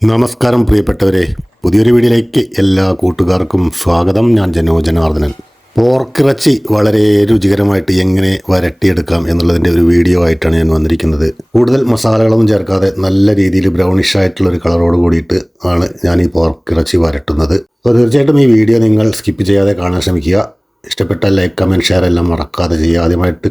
നമസ്കാരം പ്രിയപ്പെട്ടവരെ. പുതിയൊരു വീഡിയോയിലേക്ക് എല്ലാ കൂട്ടുകാർക്കും സ്വാഗതം. ഞാൻ ജനോ ജനാർദ്ദനൻ. പോർക്കിറച്ചി വളരെ രുചികരമായിട്ട് എങ്ങനെ വരട്ടിയെടുക്കാം എന്നുള്ളതിന്റെ ഒരു വീഡിയോ ആയിട്ടാണ് ഞാൻ വന്നിരിക്കുന്നത്. കൂടുതൽ മസാലകളൊന്നും ചേർക്കാതെ നല്ല രീതിയിൽ ബ്രൗണിഷ് ആയിട്ടുള്ള ഒരു കളറോട് കൂടിയിട്ട് ആണ് ഞാൻ ഈ പോർക്കിറച്ചി വരട്ടുന്നത്. അപ്പോൾ തീർച്ചയായിട്ടും ഈ വീഡിയോ നിങ്ങൾ സ്കിപ്പ് ചെയ്യാതെ കാണാൻ ശ്രമിക്കുക. ഇഷ്ടപ്പെട്ട ലൈക്ക് കമന്റ് ഷെയർ എല്ലാം മറക്കാതെ ചെയ്യുക. ആദ്യമായിട്ട്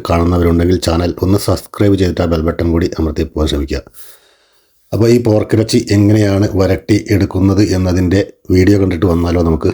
കാണുന്നവരുണ്ടെങ്കിൽ ചാനൽ ഒന്ന് സബ്സ്ക്രൈബ് ചെയ്തിട്ട് ആ ബെൽ ബട്ടൺ കൂടി അമർത്തി പോകാൻ ശ്രമിക്കുക. അപ്പോൾ ഈ പോർക്കിറച്ചി എങ്ങനെയാണ് വരട്ടി എടുക്കുന്നത് എന്നതിന്റെ വീഡിയോ കണ്ടിട്ട് വന്നാലോ നമുക്ക്?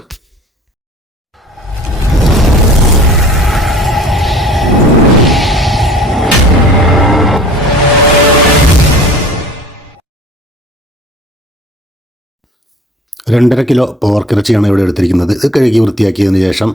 രണ്ടര കിലോ പോർക്കിറച്ചിയാണ് ഇവിടെ എടുത്തിരിക്കുന്നത്. ഇത് കഴുകി വൃത്തിയാക്കിയതിന് ശേഷം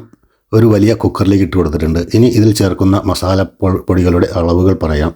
ഒരു വലിയ കുക്കറിലേക്ക് ഇട്ട് കൊടുത്തിട്ടുണ്ട്. ഇനി ഇതിൽ ചേർക്കുന്ന മസാല പൊടികളുടെ അളവുകൾ പറയാം.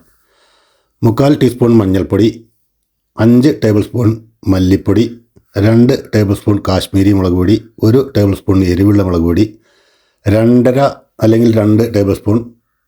മുക്കാൽ ടീസ്പൂൺ മഞ്ഞൾപ്പൊടി അഞ്ച് ടേബിൾ സ്പൂൺ മല്ലിപ്പൊടി രണ്ട് ടേബിൾ സ്പൂൺ കാശ്മീരി മുളക് പൊടി ഒരു ടേബിൾ സ്പൂൺ എരിവുള്ള മുളക് പൊടി രണ്ടര അല്ലെങ്കിൽ രണ്ട് ടേബിൾ സ്പൂൺ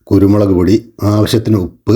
കുരുമുളക് പൊടി ആവശ്യത്തിന് ഉപ്പ്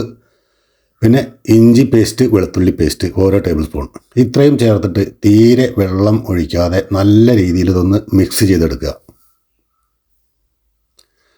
പിന്നെ ഇഞ്ചി പേസ്റ്റ് വെളുത്തുള്ളി പേസ്റ്റ് ഓരോ ടേബിൾ സ്പൂൺ ഇത്രയും ചേർത്തിട്ട് തീരെ വെള്ളം ഒഴിക്കാതെ നല്ല രീതിയിൽ ഇതൊന്ന് മിക്സ് ചെയ്തെടുക്കുക.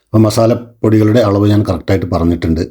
അപ്പോൾ മസാലപ്പൊടികളുടെ അളവ് ഞാൻ കറക്റ്റായിട്ട് പറഞ്ഞിട്ടുണ്ട്.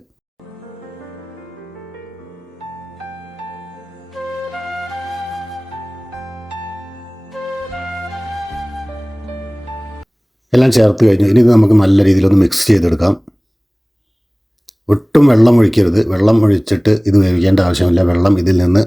എല്ലാം ചേർത്ത് കഴിഞ്ഞു ഇനി ഇത് നമുക്ക് നല്ല രീതിയിലൊന്ന് മിക്സ് ചെയ്തെടുക്കാം. ഒട്ടും വെള്ളം ഒഴിക്കരുത്. വെള്ളം ഒഴിച്ചിട്ട് ഇത് വേവിക്കേണ്ട ആവശ്യമില്ല. വെള്ളം ഇതിൽ നിന്ന്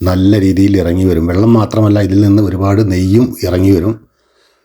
നല്ല രീതിയിൽ ഇറങ്ങി വരും. വെള്ളം മാത്രമല്ല ഇതിൽ നിന്ന് ഒരുപാട് നെയ്യും ഇറങ്ങി വരും.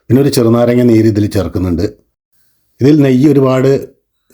പിന്നെ ഒരു ചെറുനാരങ്ങ നീര് ഇതിൽ ചേർക്കുന്നുണ്ട്. ഇതിൽ നെയ്യ് ഒരുപാട്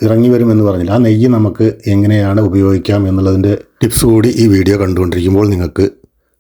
ഇറങ്ങി വരുമെന്ന് പറഞ്ഞില്ല. ആ നെയ്യ് നമുക്ക് എങ്ങനെയാണ് ഉപയോഗിക്കാം എന്നുള്ളതിന്റെ ടിപ്സ് കൂടി ഈ വീഡിയോ കണ്ടുകൊണ്ടിരിക്കുമ്പോൾ നിങ്ങൾക്ക്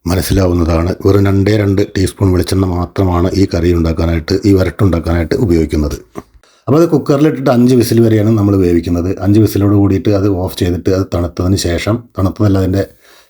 മനസ്സിലാവുന്നതാണ് വെറും രണ്ടേ രണ്ട് ടീസ്പൂൺ വെളിച്ചെണ്ണ മാത്രമാണ് ഈ കറി ഉണ്ടാക്കാനായിട്ട് ഈ വരട്ടുണ്ടാക്കാനായിട്ട് ഉപയോഗിക്കുന്നത്. അപ്പോൾ അത് കുക്കറിലിട്ടിട്ട് അഞ്ച് വിസിൽ വരെയാണ് നമ്മൾ വേവിക്കുന്നത്. അഞ്ച് വിസിലോട് കൂടിയിട്ട് അത് ഓഫ് ചെയ്തിട്ട് അത് തണുത്തതിന് ശേഷം തണുത്തതല്ല അതിന്റെ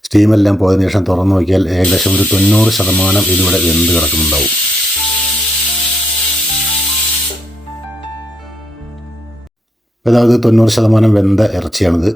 സ്റ്റീമെല്ലാം പോയതിന് ശേഷം തുറന്നു നോക്കിയാൽ ഏകദേശം ഒരു തൊണ്ണൂറ് ശതമാനം ഇതിവിടെ വെന്ത് കിടക്കുന്നുണ്ടാവും. അതായത് തൊണ്ണൂറ് ശതമാനം വെന്ത ഇറച്ചിയാണിത്.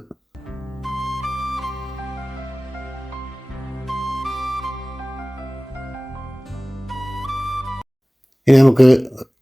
ഇനി നമുക്ക്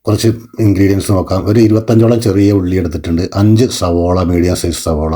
കുറച്ച് ഇൻഗ്രീഡിയൻസ് നോക്കാം. ഒരു ഇരുപത്തഞ്ചോളം ചെറിയ ഉള്ളി എടുത്തിട്ടുണ്ട്. അഞ്ച് സവോള മീഡിയം സൈസ് സവോള.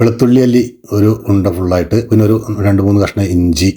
വെളുത്തുള്ളി അല്ലി ഒരു ഉണ്ട ഫുള്ളായിട്ട് പിന്നെ ഒരു രണ്ട് മൂന്ന് കഷ്ണം ഇഞ്ചി.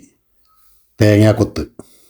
തേങ്ങാക്കൊത്ത്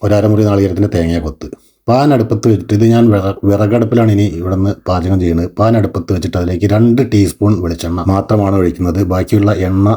ഒരമുറി നാളികേരത്തിന്റെ തേങ്ങാക്കൊത്ത് പാൻ അടുപ്പത്ത് വെച്ചിട്ട് ഇത് ഞാൻ വിറ വിറകടുപ്പിലാണ് ഇനി ഇവിടെ നിന്ന് പാചകം ചെയ്യുന്നത്. പാൻ അടുപ്പത്ത് വെച്ചിട്ട് അതിലേക്ക് രണ്ട് ടീസ്പൂൺ വെളിച്ചെണ്ണ മാത്രമാണ് ഒഴിക്കുന്നത്. ബാക്കിയുള്ള എണ്ണ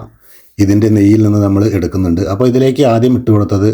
ഇതിന്റെ നെയ്യിൽ നിന്ന് നമ്മൾ എടുക്കുന്നുണ്ട്. അപ്പോൾ ഇതിലേക്ക് ആദ്യം ഇട്ട് കൊടുത്തത്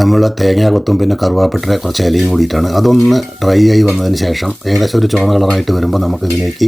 നമ്മളുടെ തേങ്ങ കൊത്തും പിന്നെ കറുവാപ്പട്ട കുറച്ച് ഇലയും കൂടിയിട്ടാണ്. അതൊന്ന് ഡ്രൈ ആയി വന്നതിന് ശേഷം ഏകദേശം ഒരു ചുവന്ന കളറായിട്ട് വരുമ്പോൾ നമുക്ക് ഇതിലേക്ക്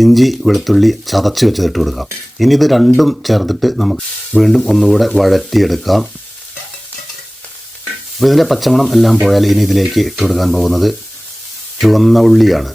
ഇഞ്ചി വെളുത്തുള്ളി ചതച്ച് വെച്ചിട്ട് കൊടുക്കാം. ഇനി ഇത് രണ്ടും ചേർത്തിട്ട് നമുക്ക് വീണ്ടും ഒന്നുകൂടെ വഴറ്റിയെടുക്കാം. അപ്പോൾ ഇതിന്റെ പച്ചമണം എല്ലാം പോയാൽ ഇനി ഇതിലേക്ക് ഇട്ട് കൊടുക്കാൻ പോകുന്നത് ചുവന്ന ഉള്ളിയാണ്.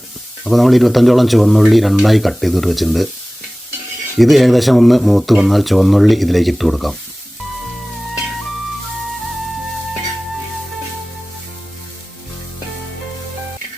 അപ്പോൾ നമ്മൾ ഇരുപത്തഞ്ചോളം ചുവന്നുള്ളി രണ്ടായി കട്ട് ചെയ്തിട്ട് വെച്ചിട്ടുണ്ട്. ഇത് ഏകദേശം ഒന്ന് മൂത്ത് വന്നാൽ ചുവന്നുള്ളി ഇതിലേക്ക് ഇട്ട് കൊടുക്കാം.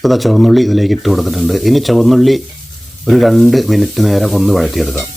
ഇപ്പോൾ ചുവന്നുള്ളി ഇതിലേക്ക് ഇട്ട് കൊടുത്തിട്ടുണ്ട്. ഇനി ചുവന്നുള്ളി ഒരു രണ്ട് മിനിറ്റ് നേരം ഒന്ന് വഴറ്റിയെടുക്കാം.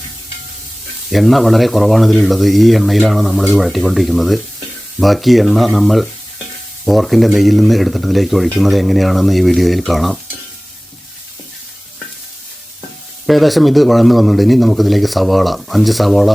എണ്ണ വളരെ കുറവാണ് ഇതിലുള്ളത്. ഈ എണ്ണയിലാണ് നമ്മളിത് വഴറ്റിക്കൊണ്ടിരിക്കുന്നത്. ബാക്കി എണ്ണ നമ്മൾ പോർക്കിന്റെ നെയ്യിൽ നിന്ന് എടുത്തിട്ട് ഇതിലേക്ക് ഒഴിക്കുന്നത് എങ്ങനെയാണെന്ന് ഈ വീഡിയോയിൽ കാണാം. ഏകദേശം ഇത് വഴന്ന് വന്നിട്ടുണ്ട്. ഇനി നമുക്കിതിലേക്ക് സവാള അഞ്ച് സവാള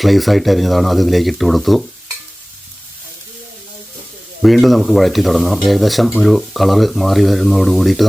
സ്ലൈസായിട്ട് അരിഞ്ഞതാണ് അത് ഇതിലേക്ക് ഇട്ട് കൊടുത്തു. വീണ്ടും നമുക്ക് വഴറ്റി തുടങ്ങാം. ഏകദേശം ഒരു കളറ് മാറി വരുന്നതോട് കൂടിയിട്ട്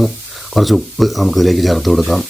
കുറച്ച് ഉപ്പ് നമുക്കിതിലേക്ക് ചേർത്ത് കൊടുക്കാം.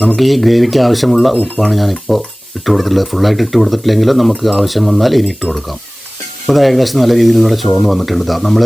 നമുക്ക് ഈ ഗ്രേവിക്ക് ആവശ്യമുള്ള ഉപ്പാണ് ഞാനിപ്പോൾ ഇട്ട് കൊടുത്തിട്ടുള്ളത്. ഫുള്ളായിട്ട് ഇട്ട് കൊടുത്തിട്ടില്ലെങ്കിലും നമുക്ക് ആവശ്യം വന്നാൽ ഇനി ഇട്ട് കൊടുക്കാം. അപ്പോൾ ഇത് ഏകദേശം നല്ല രീതിയിൽ ഇവിടെ ചുവന്ന് വന്നിട്ടുണ്ട്. നമ്മൾ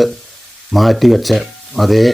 മാറ്റി വെച്ച അതേ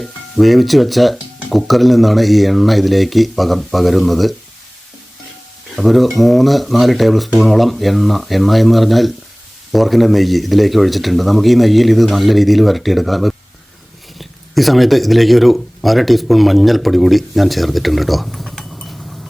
വേവിച്ച് വെച്ച കുക്കറിൽ നിന്നാണ് ഈ എണ്ണ ഇതിലേക്ക് പക പകരുന്നത്. അപ്പോൾ ഒരു മൂന്ന് നാല് ടേബിൾ സ്പൂണോളം എണ്ണ എണ്ണ എന്ന് പറഞ്ഞാൽ പോർക്കിന്റെ നെയ്യ് ഇതിലേക്ക് ഒഴിച്ചിട്ടുണ്ട്. നമുക്ക് ഈ നെയ്യിൽ ഇത് നല്ല രീതിയിൽ വരട്ടിയെടുക്കാം. ഈ സമയത്ത് ഇതിലേക്ക് ഒരു അര ടീസ്പൂൺ മഞ്ഞൾപ്പൊടി കൂടി ഞാൻ ചേർത്തിട്ടുണ്ട് കേട്ടോ.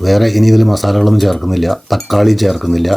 വേറെ ഇനി ഇതിൽ മസാലകളൊന്നും ചേർക്കുന്നില്ല. തക്കാളി ചേർക്കുന്നില്ല.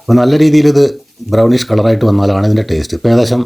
അപ്പോൾ നല്ല രീതിയിൽ ഇത് ബ്രൗണിഷ് കളറായിട്ട് വന്നാലാണ് ഇതിന്റെ ടേസ്റ്റ്. ഇപ്പോൾ ഏകദേശം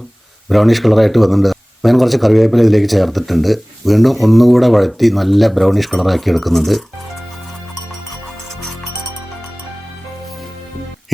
ബ്രൗണിഷ് കളറായിട്ട് വന്നിട്ടുണ്ട്. അപ്പോൾ ഞാൻ കുറച്ച് കറിവേപ്പില ഇതിലേക്ക് ചേർത്തിട്ടുണ്ട്. വീണ്ടും ഒന്നുകൂടെ വഴറ്റി നല്ല ബ്രൗണിഷ് കളറാക്കി എടുക്കുന്നുണ്ട്.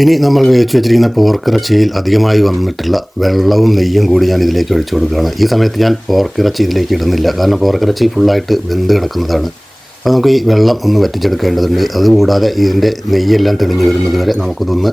ഇനി നമ്മൾ വേവിച്ച് വെച്ചിരിക്കുന്ന പോർക്കിറച്ചിയിൽ അധികമായി വന്നിട്ടുള്ള വെള്ളവും നെയ്യും കൂടി ഞാൻ ഇതിലേക്ക് ഒഴിച്ചു കൊടുക്കുകയാണ്. ഈ സമയത്ത് ഞാൻ പോർക്കിറച്ചി ഇതിലേക്ക് ഇടുന്നില്ല. കാരണം പോർക്കിറച്ചി ഫുള്ളായിട്ട് വെന്ത് കിടക്കുന്നതാണ്. അപ്പോൾ നമുക്ക് ഈ വെള്ളം ഒന്ന് വറ്റിച്ചെടുക്കേണ്ടതുണ്ട്. അതുകൂടാതെ ഇതിന്റെ നെയ്യെല്ലാം തെളിഞ്ഞു വരുന്നത് വരെ നമുക്കിതൊന്ന്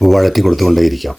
വഴറ്റി കൊടുത്തുകൊണ്ടേയിരിക്കാം.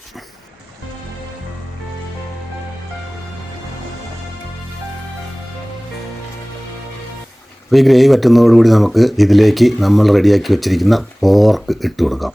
അപ്പോൾ ഈ ഗ്രേവി വറ്റുന്നതോടുകൂടി നമുക്ക് ഇതിലേക്ക് നമ്മൾ റെഡിയാക്കി വെച്ചിരിക്കുന്ന പോർക്ക് ഇട്ട് കൊടുക്കാം.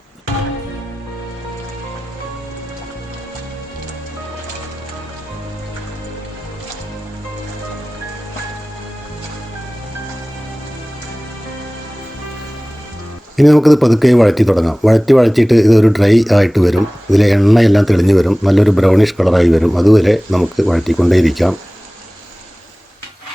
ഇനി നമുക്കിത് പതുക്കെ വഴറ്റി തുടങ്ങാം. വഴറ്റി വഴറ്റിയിട്ട് ഇതൊരു ഡ്രൈ ആയിട്ട് വരും. ഇതിലെ എണ്ണയെല്ലാം തെളിഞ്ഞു വരും. നല്ലൊരു ബ്രൗണിഷ് കളറായി വരും. അതുവരെ നമുക്ക് വഴറ്റിക്കൊണ്ടേയിരിക്കാം.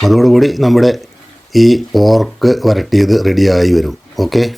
അതോടുകൂടി നമ്മുടെ ഈ ഓർക്ക് വരട്ടിയത് റെഡിയായി വരും. ഓക്കെ?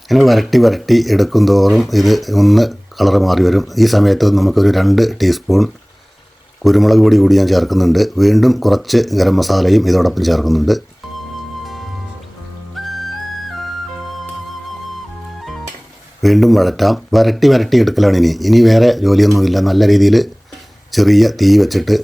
അങ്ങനെ വരട്ടി വരട്ടി എടുക്കും തോറും ഇത് ഒന്ന് കളർ മാറി വരും. ഈ സമയത്ത് നമുക്കൊരു രണ്ട് ടീസ്പൂൺ കുരുമുളക് പൊടി കൂടി ഞാൻ ചേർക്കുന്നുണ്ട്. വീണ്ടും കുറച്ച് ഗരം മസാലയും ഇതോടൊപ്പം ചേർക്കുന്നുണ്ട്. വീണ്ടും വഴറ്റാം. വരട്ടി വരട്ടി എടുക്കലാണ് ഇനി. ഇനി വേറെ ജോലിയൊന്നുമില്ല നല്ല രീതിയിൽ ചെറിയ തീ വെച്ചിട്ട്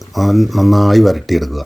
നന്നായി വരട്ടിയെടുക്കുക.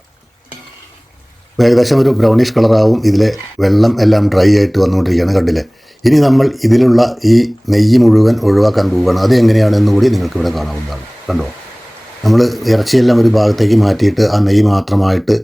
ഏകദേശം ഒരു ബ്രൗണിഷ് കളറാവും. ഇതിലെ വെള്ളം എല്ലാം ഡ്രൈ ആയിട്ട് വന്നുകൊണ്ടിരിക്കുകയാണ് കണ്ടില്ലേ? ഇനി നമ്മൾ ഇതിലുള്ള ഈ നെയ്യ് മുഴുവൻ ഒഴിവാക്കാൻ പോവുകയാണ്. അത് എങ്ങനെയാണെന്ന് കൂടി നിങ്ങൾക്ക് ഇവിടെ കാണാവുന്നതാണ്. കണ്ടോ? നമ്മൾ ഇറച്ചിയെല്ലാം ഒരു ഭാഗത്തേക്ക് മാറ്റിയിട്ട് ആ നെയ്യ് മാത്രമായിട്ട്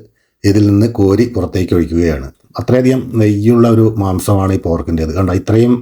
ഇതിൽ നിന്ന് കോരി പുറത്തേക്ക് ഒഴിക്കുകയാണ്. അത്രയധികം നെയ്യുള്ള ഒരു മാംസമാണ് ഈ പോർക്കിന്റേത്. കണ്ടോ? ഇത്രയും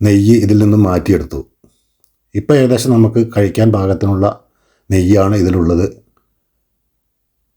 നെയ്യ് ഇതിൽ നിന്നും മാറ്റിയെടുത്തു. ഇപ്പോൾ ഏകദേശം നമുക്ക് കഴിക്കാൻ പാകത്തിനുള്ള നെയ്യാണ് ഇതിലുള്ളത്.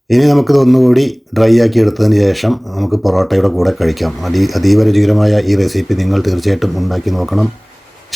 ഇനി നമുക്കിത് ഒന്നുകൂടി ഡ്രൈ ആക്കി എടുത്തതിന് ശേഷം നമുക്ക് പൊറോട്ടയുടെ കൂടെ കഴിക്കാം. അതി അതീവ രുചികരമായ ഈ റെസിപ്പി നിങ്ങൾ തീർച്ചയായിട്ടും ഉണ്ടാക്കി നോക്കണം.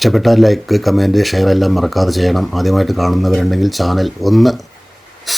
ഇഷ്ടപ്പെട്ടാൽ ലൈക്ക് കമന്റ് ഷെയർ എല്ലാം മറക്കാതെ ചെയ്യണം. ആദ്യമായിട്ട് കാണുന്നവരുണ്ടെങ്കിൽ ചാനൽ ഒന്ന്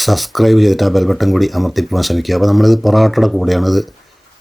സബ്സ്ക്രൈബ് ചെയ്തിട്ട് ആ ബെൽബട്ടൺ കൂടി അമർത്തിപ്പോകാൻ ശ്രമിക്കുക. അപ്പോൾ നമ്മളിത് പൊറോട്ടയുടെ കൂടെയാണ് ഇത്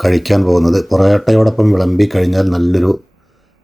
കഴിക്കാൻ പോകുന്നത്. പൊറോട്ടയോടൊപ്പം വിളമ്പി കഴിഞ്ഞാൽ നല്ലൊരു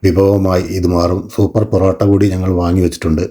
വിഭവമായി ഇത് മാറും. സൂപ്പർ പൊറോട്ട കൂടി ഞങ്ങൾ വാങ്ങി വെച്ചിട്ടുണ്ട്.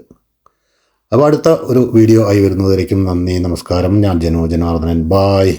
അപ്പോൾ അടുത്ത ഒരു വീഡിയോ ആയി വരുന്നതായിരിക്കും. നന്ദി നമസ്കാരം. ഞാൻ ജനോ ജനാർദ്ദനൻ. ബായ്